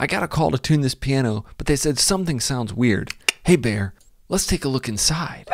I got a call to tune this piano, but they said something sounds weird. Hey, Bear, let's take a look inside.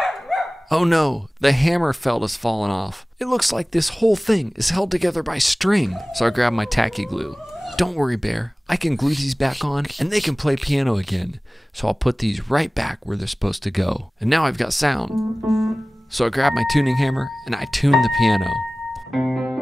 Oh no, the hammer felt has fallen off. It looks like this whole thing is held together by string. So I grabbed my tacky glue. Don't worry, Bear. I can glue these back on and they can play piano again. So I'll put these right back where they're supposed to go. And now I've got sound. So I grabbed my tuning hammer and I tuned the piano.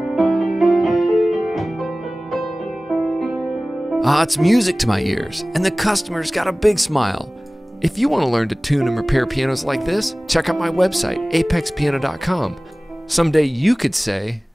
Ah, it's music to my ears, and the customer's got a big smile. If you want to learn to tune and repair pianos like this, check out my website, apexpiano.com. Someday you could say,